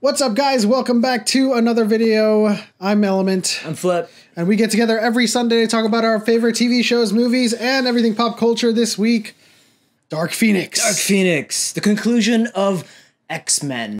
What's up, guys? Welcome back to another video. I'm Element, I'm Flip. and we get together every Sunday to talk about our favorite TV shows, movies, and everything pop culture this week. Dark Phoenix. Dark Phoenix, the conclusion of X Men.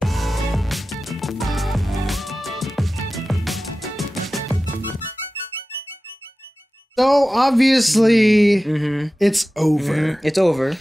So obviously, Mm-hmm. it's over. It's over.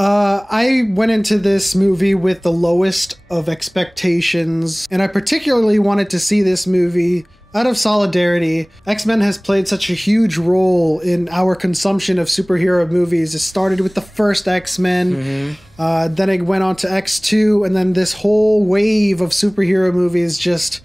Uh, I went into this movie with the lowest of expectations, and I particularly wanted to see this movie out of solidarity. X Men has played such a huge role in our consumption of superhero movies. It started with the first X Men, uh, then it went on to X2, and then this whole wave of superhero movies just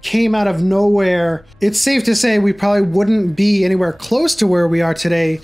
came out of nowhere. It's safe to say we probably wouldn't be anywhere close to where we are today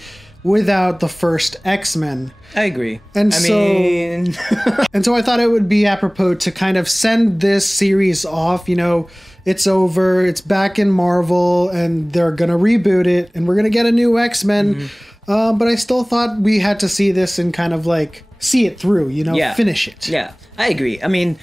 without the first X Men. I agree. And I so- mean, And so I thought it would be apropos to kind of send this series off. You know, it's over, it's back in Marvel, and they're going to reboot it, and we're going to get a new X Men. Mm-hmm. Uh, but I still thought we had to see this and kind of like see it through, you know, Yeah. finish it. yeah, I agree. I mean,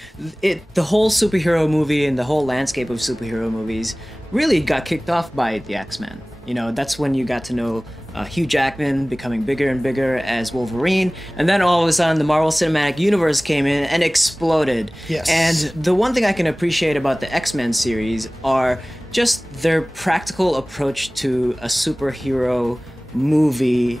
it the whole superhero movie and the whole landscape of superhero movies really got kicked off by the X Men. You know, that's when you got to know uh, Hugh Jackman becoming bigger and bigger as Wolverine, and then all of a sudden the Marvel Cinematic Universe came in and exploded. Yes. And the one thing I can appreciate about the X Men series are just their practical approach to a superhero movie.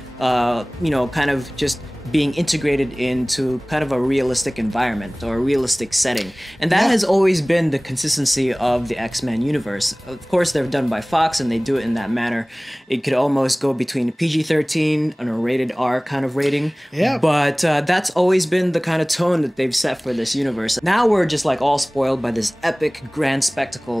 Uh, you know, kind of just being integrated into kind of a realistic environment or a realistic setting. And that Yeah. has always been the consistency of the X Men universe. Of course, they're done by Fox and they do it in that manner. It could almost go between PG 13 and a rated R kind of rating. Yeah. But uh, that's always been the kind of tone that they've set for this universe. Now we're just like all spoiled by this epic grand spectacle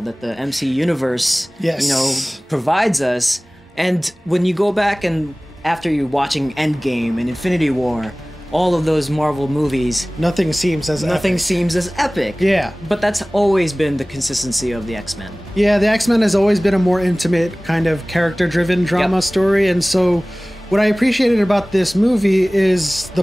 that the MC universe, Yes. you know, provides us. And when you go back and after you're watching Endgame and Infinity War, all of those Marvel movies, Nothing seems as nothing epic. seems as epic. Yeah. But that's always been the consistency of the X Men. Yeah, the X Men has always been a more intimate kind of character driven drama Yep. story. And so, what I appreciated about this movie is the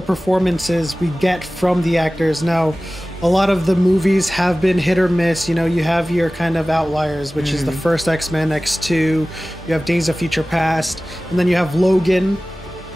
performances we get from the actors. Now, a lot of the movies have been hit or miss. You know, you have your kind of outliers, which is the hmm. first X Men, X2, you have Days of Future Past, and then you have Logan.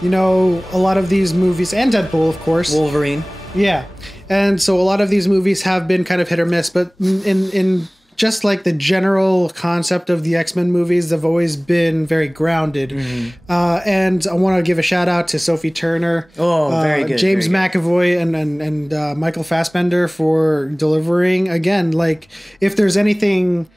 You know, a lot of these movies, and Deadpool, of course. Wolverine. Yeah, and so a lot of these movies have been kind of hit or miss, but in in just like the general concept of the X Men movies, they've always been very grounded. Mm-hmm. Uh, and I want to give a shout out to Sophie Turner, Oh, uh, very good, James very McAvoy, and and and uh, Michael Fassbender for delivering again. Like, if there's anything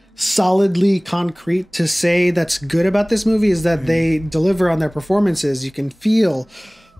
solidly concrete to say that's good about this movie is Mm-hmm. that they deliver on their performances. You can feel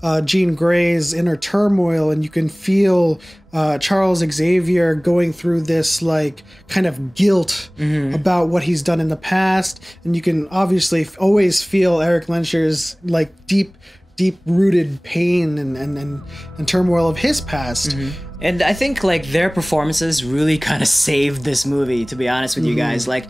uh, Jean Grey's inner turmoil, and you can feel uh, Charles Xavier going through this like kind of guilt Mm-hmm. about what he's done in the past, and you can obviously f- always feel Erik Lehnsherr's like deep, deep rooted pain and and, and and turmoil of his past. Mm-hmm. And I think like their performances really kind of saved this movie. To be honest with you guys, like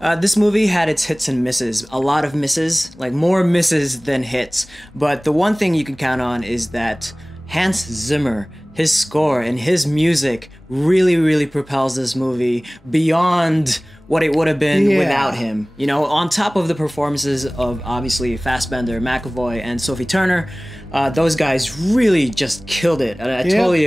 uh, this movie had its hits and misses. A lot of misses, like more misses than hits. But the one thing you can count on is that Hans Zimmer, his score and his music really, really propels this movie beyond what it would have been Yeah. without him. You know, on top of the performances of obviously Fassbender, McAvoy, and Sophie Turner, uh, those guys really just killed it. And I Yeah. totally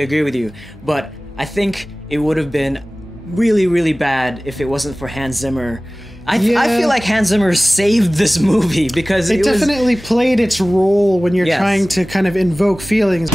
agree with you. But I think it would have been really, really bad if it wasn't for Hans Zimmer. I, I feel like Hans Zimmer saved this movie because it, It was definitely played its role when you're Yes. trying to kind of invoke feelings.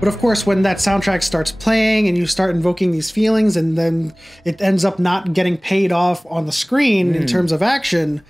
But of course, when that soundtrack starts playing and you start invoking these feelings, and then it ends up not getting paid off on the screen Hmm. in terms of action,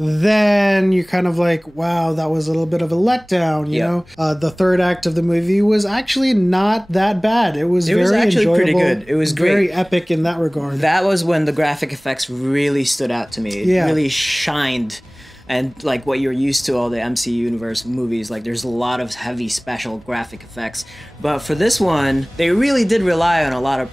then you're kind of like, wow, that was a little bit of a letdown. You Yeah. know, uh, the third act of the movie was actually not that bad. It was It very was actually enjoyable, pretty good. It was very great. epic in that regard. that was when the graphic effects really stood out to me. It Yeah. really shined and like what you're used to all the MCU universe movies. Like there's a lot of heavy special graphic effects, but for this one, they really did rely on a lot of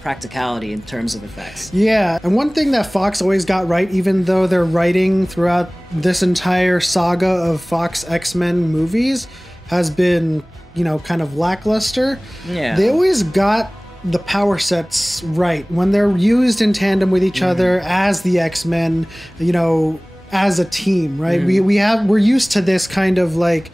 practicality in terms of effects. Yeah, and one thing that Fox always got right, even though they're writing throughout this entire saga of Fox X Men movies, has been you know kind of lackluster. Yeah. they always got the power sets right when they're used in tandem with each mm-hmm. other as the X-Men, you know, as a team, right? We mm. we have we're used to this kind of like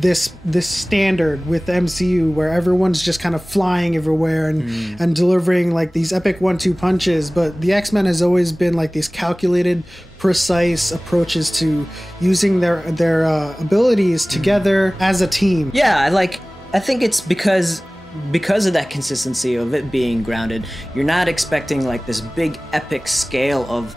this this standard with MCU where everyone's just kind of flying everywhere and mm. and delivering like these epic one-two punches, but the X-Men has always been like these calculated precise approaches to using their their uh, abilities mm. together as a team. Yeah, I like I think it's because because of that consistency of it being grounded, you're not expecting like this big epic scale of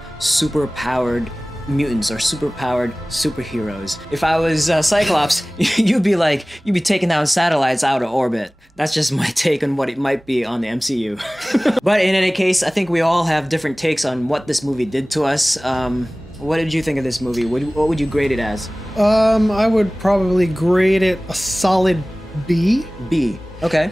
super powered mutants or super powered superheroes. If I was uh, Cyclops, you'd be like you'd be taking down satellites out of orbit. That's just my take on what it might be on the MCU. but in any case, I think we all have different takes on what this movie did to us. Um, what did you think of this movie? What, what would you grade it as? Um, I would probably grade it a solid B. B. Okay.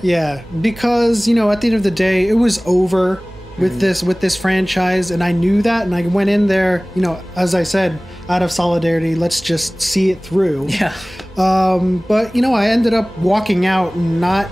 Yeah, because you know, at the end of the day, it was over with mm-hmm. this with this franchise, and I knew that, and I went in there, you know, as I said, out of solidarity, let's just see it through. Yeah. Um, but you know, I ended up walking out not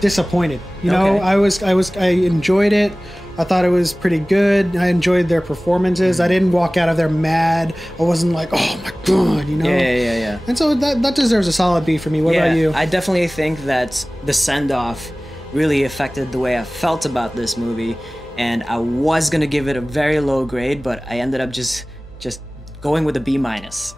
disappointed. You know, Okay. I was I was I enjoyed it. I thought it was pretty good. I enjoyed their performances. I mm-hmm. didn't walk out of there mad. I wasn't like, oh my god, you know. Yeah, yeah, yeah, yeah. And so that that deserves a solid B for me. What yeah, about you? I definitely think that the send off really affected the way I felt about this movie, and I was gonna give it a very low grade, but I ended up just just going with a B minus.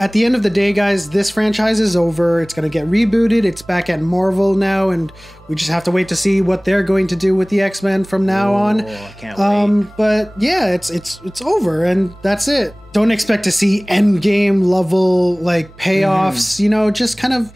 at the end of the day, guys, this franchise is over. It's going to get rebooted. It's back at Marvel now, and we just have to wait to see what they're going to do with the X Men from now on. I can't wait. Um, but yeah, it's it's it's over, and that's it. Don't expect to see end game level like payoffs. Mm-hmm. You know, just kind of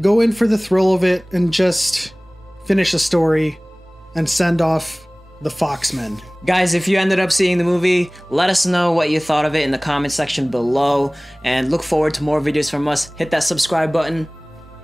go in for the thrill of it and just finish the story and send off the Foxmen. Guys, if you ended up seeing the movie, let us know what you thought of it in the comment section below, and look forward to more videos from us. Hit that subscribe button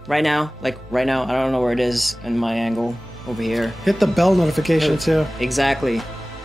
right now, like right now. I don't know where it is in my angle over here. Hit the bell notification oh, too. Exactly,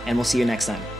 and we'll see you next time.